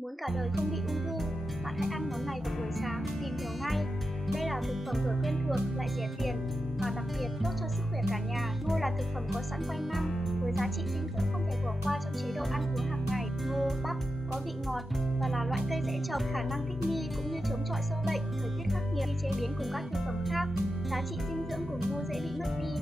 Muốn cả đời không bị ung thư, bạn hãy ăn món này vào buổi sáng, tìm hiểu ngay. Đây là thực phẩm vừa quen thuộc lại rẻ tiền, mà đặc biệt tốt cho sức khỏe cả nhà. Ngô là thực phẩm có sẵn quanh năm, với giá trị dinh dưỡng không thể bỏ qua trong chế độ ăn uống hàng ngày. Ngô, bắp có vị ngọt và là loại cây dễ trồng, khả năng thích nghi cũng như chống chọi sâu bệnh, thời tiết khắc nghiệt khi chế biến cùng các thực phẩm khác. Giá trị dinh dưỡng của ngô dễ bị mất đi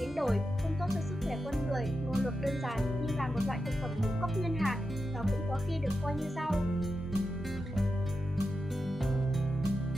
biến đổi, không tốt cho sức khỏe con người. Ngô lược đơn giản nhưng là một loại thực phẩm ngũ cốc nguyên hạt và cũng có khi được coi như rau.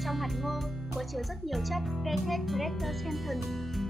Trong hạt ngô có chứa rất nhiều chất beta-carotene,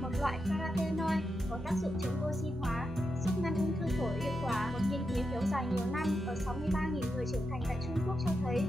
một loại carotenoid có tác dụng chống oxy hóa, giúp ngăn ung thư phổi hiệu quả. Một nghiên cứu kéo dài nhiều năm ở 63.000 người trưởng thành tại Trung Quốc cho thấy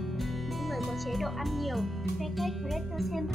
những người có chế độ ăn nhiều beta-carotene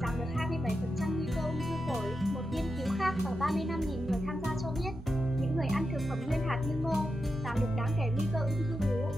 giảm được 27% 35.000 người tham gia cho biết những người ăn thực phẩm nguyên hạt như ngô giảm được đáng kể nguy cơ ung thư vú.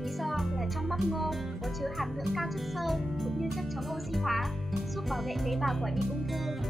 Lý do là trong bắp ngô có chứa hàm lượng cao chất xơ cũng như chất chống oxy hóa, giúp bảo vệ tế bào khỏi bị ung thư.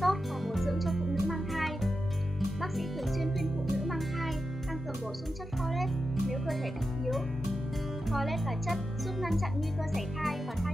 Tốt và bổ dưỡng cho phụ nữ mang thai Bác sĩ thường xuyên khuyên phụ nữ mang thai tăng cường bổ sung chất folate nếu cơ thể bị thiếu. Folate là chất giúp ngăn chặn nguy cơ sảy thai và thai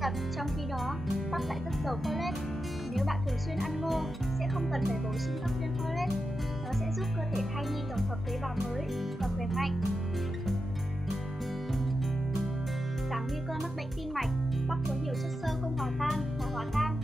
nhi trong khi đó bắp lại rất giàu folate. Nếu bạn thường xuyên ăn ngô, sẽ không cần phải bổ sung các viên folate. Nó sẽ giúp cơ thể thai nhi tổng hợp tế bào mới và khỏe mạnh. Giảm nguy cơ mắc bệnh tim mạch, bắp có nhiều chất xơ không hòa tan và hòa tan.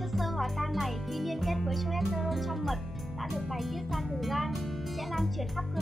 Chất xơ hòa tan này khi liên kết với cholesterol trong mật đã được bài tiết ra từ gan sẽ lan truyền khắp cơ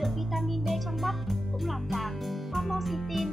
lượng vitamin B trong bắp cũng làm giảm homocysteine.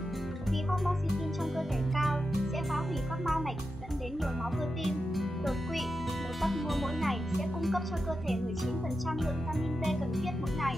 Vì homocysteine trong cơ thể cao sẽ phá hủy các mao mạch dẫn đến nhồi máu cơ tim. Đột quỵ, một bắp ngô mỗi ngày sẽ cung cấp cho cơ thể 19% lượng vitamin B cần thiết mỗi ngày.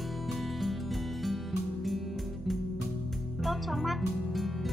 Tốt cho mắt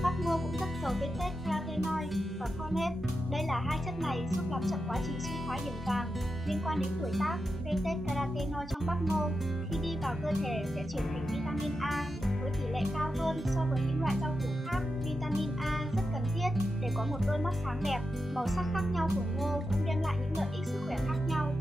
Bắp ngô cũng rất giàu beta-carotenoid và folate. Đây là hai chất này giúp làm chậm quá trình suy thoái điểm vàng liên quan đến tuổi tác. Beta-carotenoid trong bắp ngô khi đi vào cơ thể sẽ chuyển thành vitamin A với tỷ lệ cao hơn so với những loại rau củ khác. Vitamin A rất cần thiết để có một đôi mắt sáng đẹp. Màu sắc khác nhau của ngô cũng đem lại những lợi ích sức khỏe khác nhau.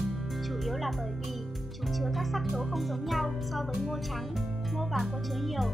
Chủ yếu là bởi vì chúng chứa các sắc tố không giống nhau so với ngô trắng ngô vàng có chứa nhiều